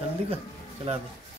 चल दी का चला दे।